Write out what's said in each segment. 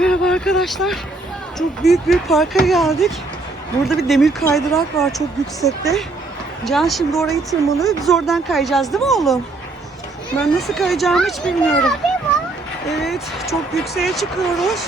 Merhaba arkadaşlar. Çok büyük bir parka geldik. Burada bir demir kaydırak var çok yüksekte. Can şimdi orayı tırmanıyor. Biz oradan kayacağız değil mi oğlum? Ben nasıl kayacağımı hiç bilmiyorum. Evet çok yükseğe çıkıyoruz.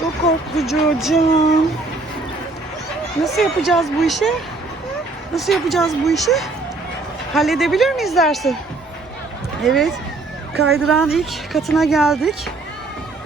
Çok korkutucu Can. Nasıl yapacağız bu işi? Nasıl yapacağız bu işi? Halledebilir miyiz dersin? Evet. Kaydırağın ilk katına geldik.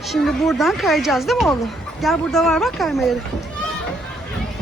Şimdi buradan kayacağız değil mi oğlum? Gel burada var bak kayma yeri.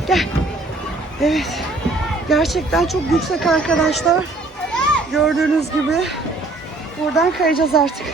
Gel. Evet. Gerçekten çok yüksek arkadaşlar. Gördüğünüz gibi. Buradan kayacağız artık.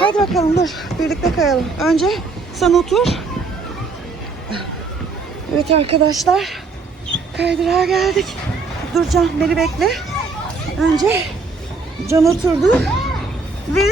Hadi bakalım dur. Birlikte kayalım. Önce sen otur. Evet arkadaşlar. Kaydırağa geldik. Dur Can beni bekle. Önce Can oturdu. Ve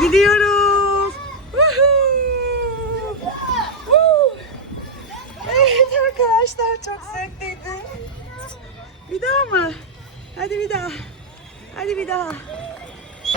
gidiyoruz. Woohoo! Woo! Evet arkadaşlar çok zevkliydi. Bir daha mı? Hadi bir daha. Hadi bir daha.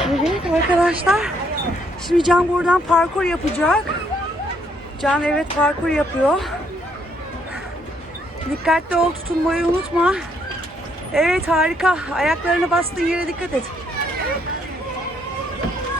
Evet arkadaşlar. Şimdi Can buradan parkur yapacak. Can evet parkur yapıyor. Dikkatli ol tutunmayı unutma. Evet harika. Ayaklarını bastığın yere dikkat et.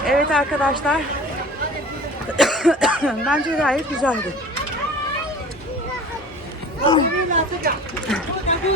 Evet arkadaşlar. Bence gayet güzeldi.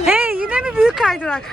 Hey yine mi büyük kaydırak?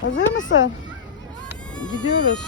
Hazır mısın? Gidiyoruz.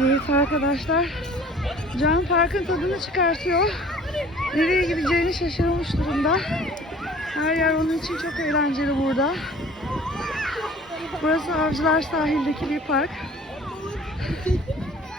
Evet arkadaşlar. Can parkın tadını çıkartıyor. Nereye gideceğini şaşırmış durumda. Her yer onun için çok eğlenceli burada. Burası Avcılar sahildeki bir park.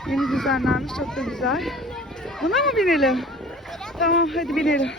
Yeni düzenlenmiş, çok da güzel. Buna mı binelim? Tamam, hadi binelim.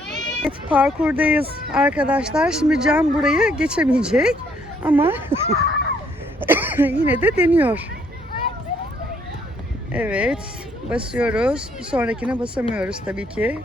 Evet, parkurdayız arkadaşlar. Şimdi Can burayı geçemeyecek ama yine de deniyor. Evet, basıyoruz. Bir sonrakine basamıyoruz tabii ki.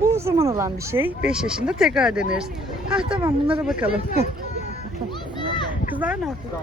Bu zaman alan bir şey. 5 yaşında tekrar deneriz. Ha tamam bunlara bakalım. Kızlar ne yapıyor?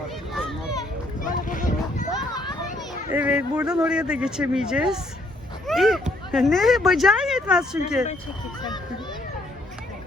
Evet buradan oraya da geçemeyeceğiz. İyi. Ne? Bacağın yetmez çünkü.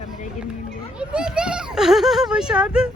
Kameraya girmeyeyim diye. başardın.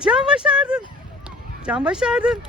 Can başardın. Can başardın.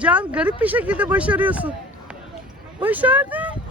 Can garip bir şekilde başarıyorsun. Başardın.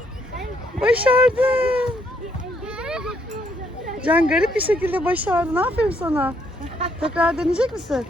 Başardın. Can garip bir şekilde başardın. Aferin sana. Tekrar deneyecek misin?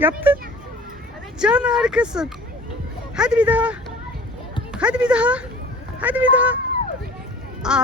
Yaptın. Can harikasın. Hadi bir daha. Hadi bir daha. Hadi bir daha.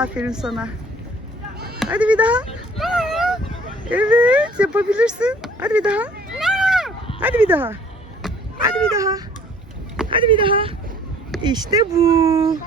Aferin sana. Hadi bir daha. Evet yapabilirsin. Hadi bir daha. Hadi bir daha. Hadi bir daha. Hadi bir daha. İşte bu.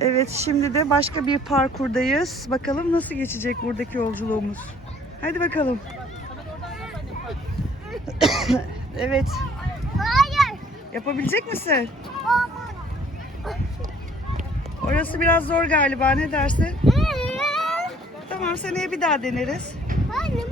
Evet şimdi de başka bir parkurdayız. Bakalım nasıl geçecek buradaki yolculuğumuz. Hadi bakalım. Evet. Hayır. Yapabilecek misin? Orası biraz zor galiba. Ne dersin? Tamam seneye bir daha deneriz. Hayır.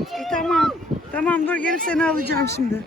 E, tamam. Tamam dur gelip seni alacağım şimdi.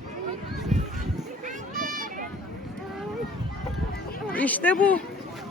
İşte bu.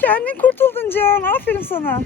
Kendin kurtuldun Can. Aferin sana.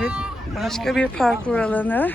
Evet. Başka bir parkur alanı.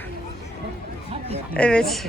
Evet.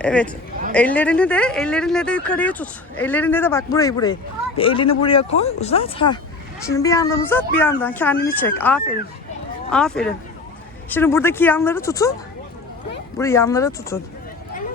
Evet. Ellerini de ellerinle de yukarıya tut. Ellerinde de bak burayı burayı. Bir elini buraya koy, uzat. Ha. Şimdi bir yandan uzat, bir yandan kendini çek. Aferin. Aferin. Şimdi buradaki yanları tutun. Burayı yanlara tutun.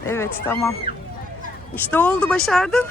Evet, tamam. İşte oldu, başardın.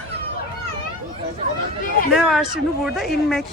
Ne var şimdi burada? İnmek.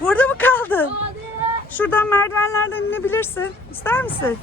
Burada mı kaldın? Şuradan merdivenlerden inebilirsin. İster misin?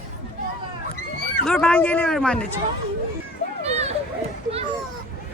Dur ben geliyorum anneciğim.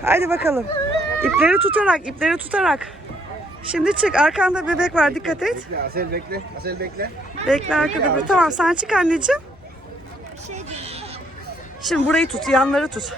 Haydi bakalım. İpleri tutarak, ipleri tutarak. Şimdi çık. Arkanda bebek var. Dikkat et. Bekle, Asel bekle. Asel bekle. Bekle arkada. bir- Tamam sen çık anneciğim. Şimdi burayı tut. Yanları tut.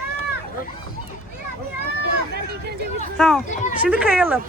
Tamam. Şimdi kayalım.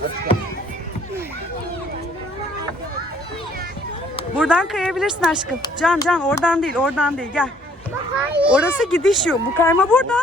Buradan kayabilirsin aşkım. Can Can oradan değil oradan değil gel. Bak hayır. Orası gidiş yok. Bu kayma burada.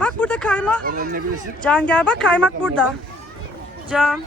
Bak burada kayma. Oradan inebilirsin. Can gel bak kaymak burada. Can.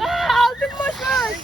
Aldım boşver.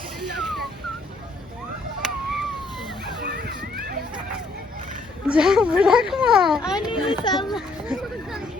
Can bırakma. Anne salla.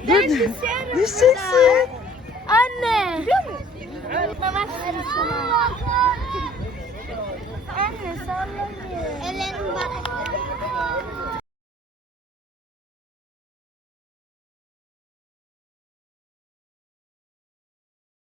Dur. Düşeceksin. Anne. Sana.